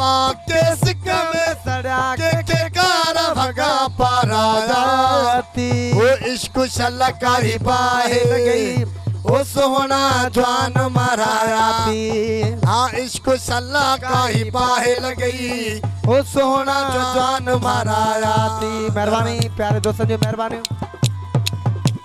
बाबा के सिक्का में सड़ा के के कार भगा पारा जाती। वो इश्क शल्ला का ही बाहिर गई। वो सोना जवान मराया जाती। हाँ इश्क शल्ला का ही बाहिर गई। वो सोना जवान मराया जाती। मेहरबानी प्यारे दोस्तों जी मेहरबानी।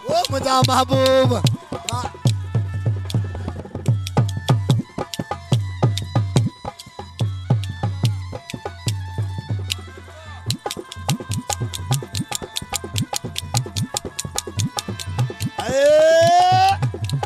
वो मुझा महबूब।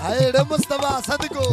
अरे मुस्तफ़ा सदको।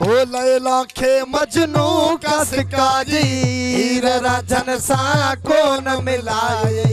ओ लैला खे मजनू का हीर राजन सा कौन मिलाए।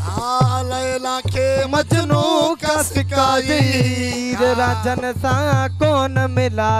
आ लैला खे मजनू का हीर राजन सा कौन मिला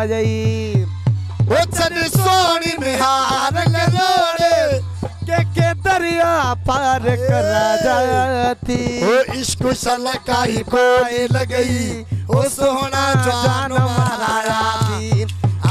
जाई ओ चन सोनी निहार जोड़े के के दरिया पार करा जाती ओ इश्क सलका ही कोई लगई ओ सोना जान माराया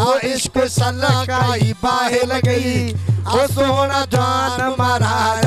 ओ इश्क सलका ही बाहे लगई ओ सोना जान माराया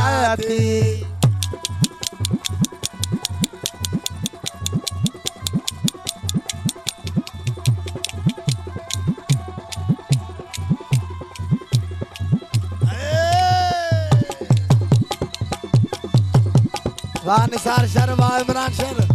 वाह निसार शर वाह इमरान शर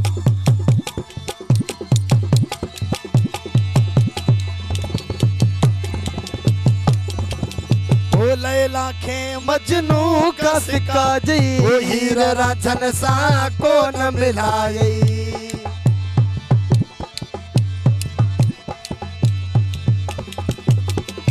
लैला खे मजनू का सिक्का जी ओ हीर राजन सा कौन मिलाए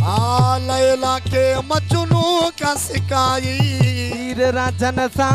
आ लैला के मजनू का सिकाई हीर राजन सा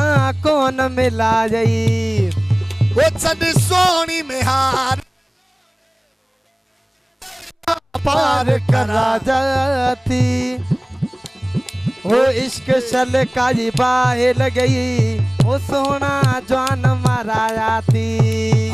कौन मिला जाई? वो चंद सोनी में हार पार करा जाती। वो इश्क शल काजी बाहे गई वो सोना जवान मारा जाती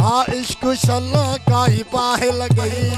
आ इश्क शल्ला का ही पाहे लगी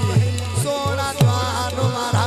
सोना जवान मारा